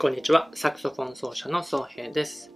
こんにちは。サクソフォン奏者の宗平です、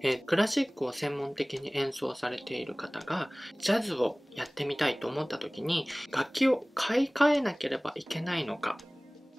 えー、クラシックを専門的に演奏されている方がジャズをやってみたいと思った時に楽器を買い替えなければいけないのか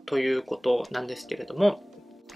ということなんですけれども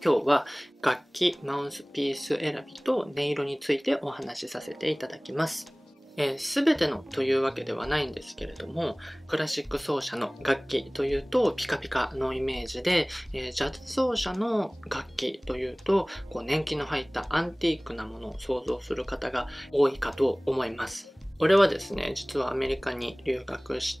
今日は楽器、マウスピース選びと音色についてお話しさせていただきます。えー、全てのというわけではないんですけれどもクラシック奏者の楽器というとピカピカのイメージで、えー、ジャズ奏者の楽器というとこう年季の入ったアンティークなものを想像する方が多いかと思います。俺はですね、実はアメリカに留学し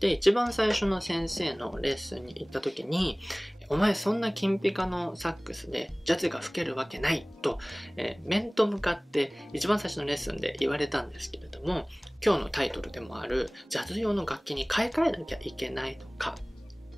て一番最初の先生のレッスンに行った時に、お前そんな金ピカのサックスでジャズが吹けるわけないと、えー、面と向かって一番最初のレッスンで言われたんですけれども今日のタイトルでもあるジャズ用の楽器に買い替えなきゃいけないのか。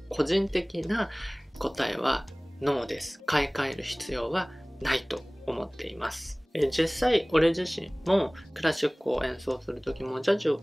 個人的な答えはノーです。買い替える必要はないと思っています。え実際俺自身もクラシックを演奏する時もジャズを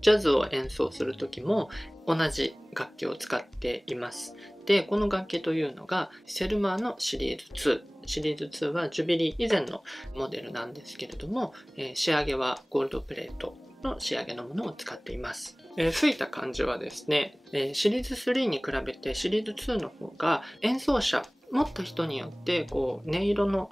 ジャズを演奏する時も同じ楽器を使っています。で、この楽器というのが、セルマーのシリーズ2。シリーズ2はジュビリー以前のモデルなんですけれども、えー、仕上げはゴールドプレートの仕上げのものを使っています。えー、吹いた感じはですね、えー、シリーズ3に比べてシリーズ2の方が演奏者持った人によってこう音色の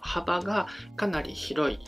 幅がかなり広い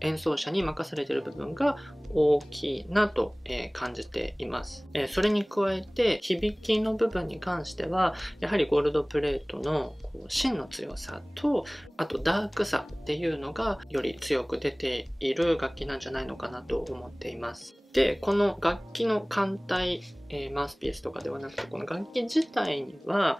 演奏者に任されている部分が大きいなと、え感じています、えそれに加えて響きの部分に関してはやはりゴールドプレートのこう芯の強さとあとダークさっていうのがより強く出ている楽器なんじゃないのかなと思っています。でこの楽器の艦隊、えー、マウスピースとかではなくてこの楽器自体には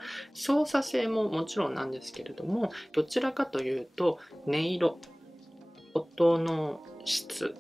操作性ももちろんなんですけれどもどちらかというと音色音の質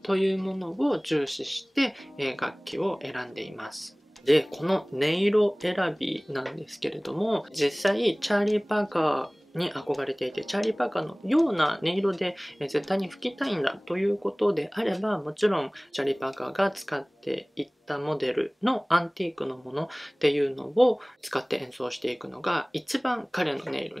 というものを重視して、え楽器を選んでいます。で、この音色選びなんですけれども、実際、チャーリー・パーカーに憧れていて、チャーリー・パーカーのような音色で絶対に吹きたいんだということであれば、もちろんチャーリー・パーカーが使っていったモデルのアンティークのものっていうのを使って演奏していくのが一番彼の音色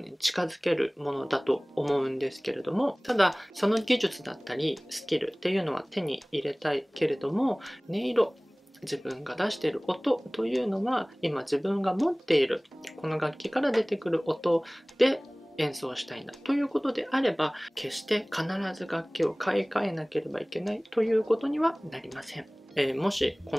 に近づけるものだと思うんですけれども、ただその技術だったりスキルっていうのは手に入れたいけれども、音色自分が出している音というのは今自分が持っているこの楽器から出てくる音で演奏したいんだということであれば決して必ず楽器を買い替えなければいけないということにはなりません。えー、もしこ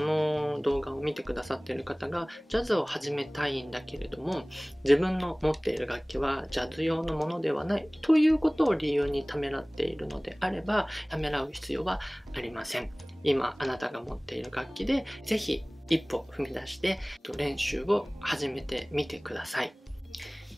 の動画を見てくださっている方がジャズを始めたいんだけれども自分の持っている楽器はジャズ用のものではないということを理由にためらっているのであればためらう必要はありません今あなたが持っている楽器でぜひ一歩踏み出して練習を始めてみてください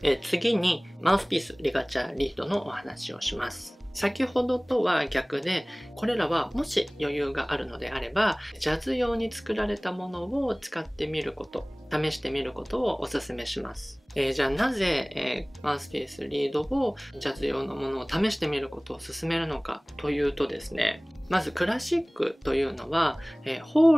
え次にマウスピースリガチャリードのお話をします。先ほどとは逆でこれらはもし余裕があるのであればジャズ用に作られたものを使ってみること試してみることをお勧めします。えー、じゃあなぜ、えー、マウスピースリードをジャズ用のものを試してみることを勧めるのかというとですねまずクラシックというのは、えー、ホー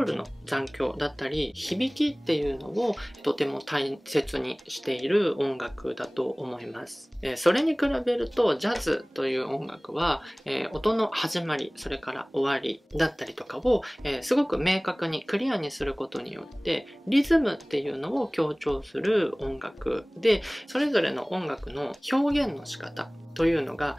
ルの残響だったり響きっていうのをとても大切にしている音楽だと思います、えー、それに比べるとジャズという音楽は、えー、音の始まりそれから終わりだったりとかを、えすごく明確にクリアにすることによってリズムっていうのを強調する音楽でそれぞれの音楽の表現の仕方というのが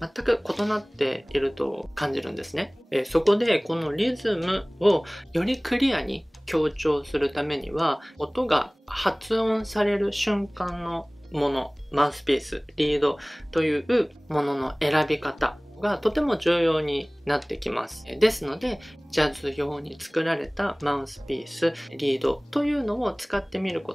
全く異なっていると感じるんですね。えそこでこのリズムをよりクリアに強調するためには音が発音される瞬間のものマウスピースリードというものの選び方がとても重要になってきます。ですので、ジャズ用に作られたマウスピース、リードというのを使ってみるこ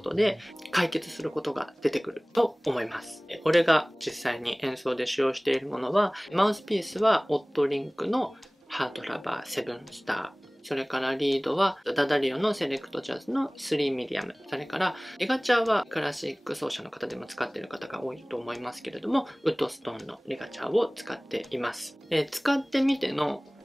とで解決することが出てくると思います。俺が実際に演奏で使用しているものは、マウスピースはオットリンクのハードラバー7スターそれからリードはダダリオのセレクトジャズの3ミディアム。それからリガチャーはクラシック奏者の方でも使っている方が多いと思いますけれども、ウッドストーンのリガチャーを使っています。えー、使ってみての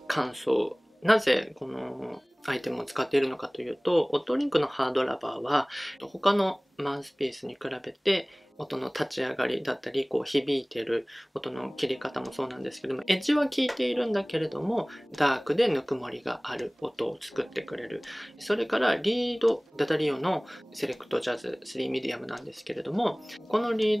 感想。なぜこのアイテムを使っているのかというと、オットリンクのハードラバーは他のマウスピースに比べて音の立ち上がりだったりこう響いてる音の切り方もそうなんですけどもエッジは効いているんだけれどもダークでぬくもりがある音を作ってくれる。それからリードダダリオのセレクトジャズ3ミディアムなんですけれどもこのリー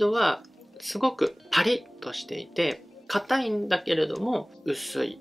ドはすごくパリッとしていて硬いんだけれども薄い。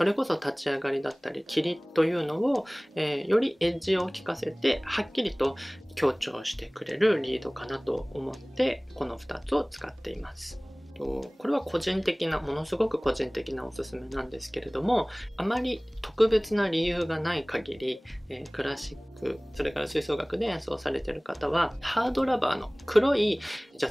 それこそ立ち上がりだったり霧というのを、えー、よりエッジを効かせてはっきりと強調してくれるリードかなと思ってこの2つを使っています。とこれは個人的なものすごく個人的なおすすめなんですけれどもあまり特別な理由がない限り、えー、クラシックそれから吹奏楽で演奏されてる方はハードラバーの黒いジャ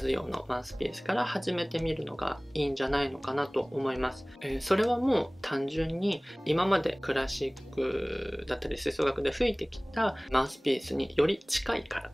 ズ用のマウスピースから始めてみるのがいいんじゃないのかなと思います、えー、それはもう単純に今までクラシックだったり吹奏楽で吹いてきたマウスピースにより近いから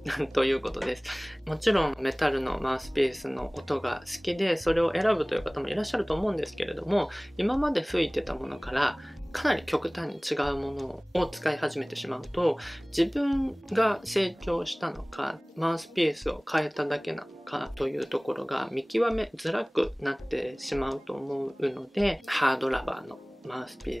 ということです。もちろんメタルのマウスピースの音が好きでそれを選ぶという方もいらっしゃると思うんですけれども今まで吹いてたものからかなり極端に違うものを使い始めてしまうと自分が成長したのかマウスピースを変えただけなのかというところが見極めづらくなってしまうと思うのでハードラバーのマウスピー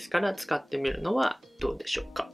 スから使ってみるのはどうでしょうか？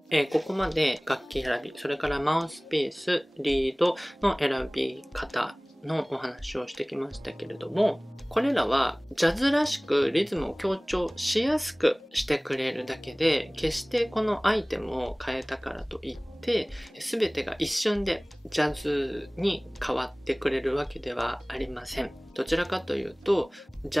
えー、ここまで楽器選び、それからマウスピース、リードの選び方のお話をしてきましたけれども、これらはジャズらしくリズムを強調しやすくしてくれるだけで、決してこのアイテムを変えたからといって、全てが一瞬でジャズに変わってくれるわけではありません。どちらかというと、ジ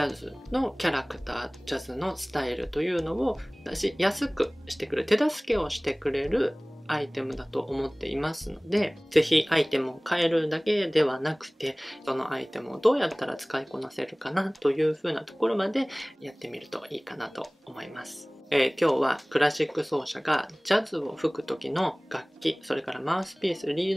ャズのキャラクター、ジャズのスタイルというのをし安くしてくれる、手助けをしてくれるアイテムだと思っていますので、ぜひアイテムを変えるだけではなくて、そのアイテムをどうやったら使いこなせるかなというふうなところまでやってみるといいかなと思います。えー、今日はクラシック奏者がジャズを吹く時の楽器、それからマウスピース、リー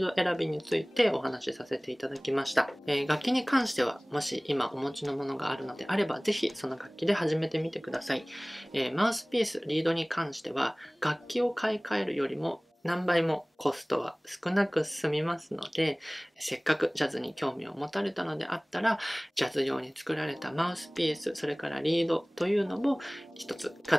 ド選びについてお話しさせていただきました。えー、楽器に関しては、もし今お持ちのものがあるのであれば、是非その楽器で始めてみてください。えー、マウスピース、リードに関しては、楽器を買い替えるよりも何倍もコストは少なく済みますので、せっかくジャズに興味を持たれたのであったら、ジャズ用に作られたマウスピース、それからリードというのも一つ買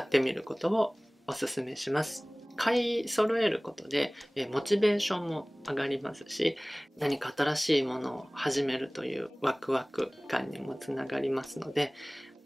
ってみることをお勧めします。買い揃えることで、えモチベーションも上がりますし何か新しいものを始めるというワクワク感にもつながりますので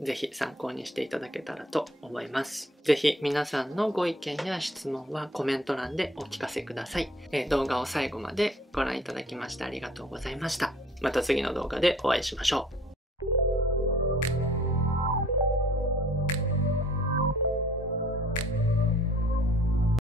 ぜひ参考にしていただけたらと思います。ぜひ皆さんのご意見や質問はコメント欄でお聞かせください。え動画を最後までご覧いただきましてありがとうございました。また次の動画でお会いしましょう。